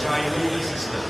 gyro system.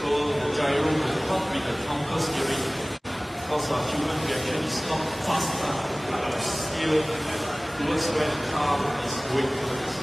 So the gyro will help with the counter steering because our human reaction is not fast enough But still, towards where the car is going towards.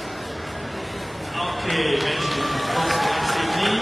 Okay, managed cross one safely.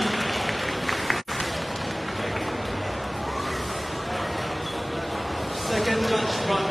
Second judge run.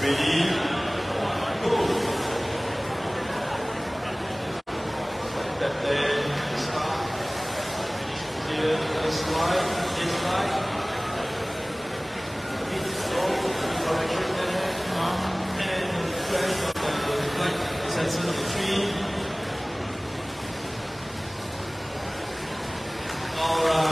Ready? Go! Step there.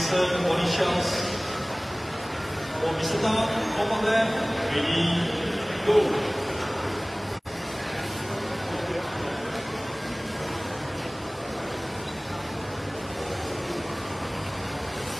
Nicer body Mr. Tan, uh over there. Ready, go.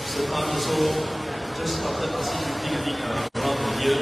Mr. Tan also just started executing a bit uh, around the ear.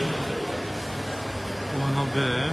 Oh, not bad.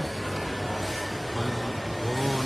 Oh,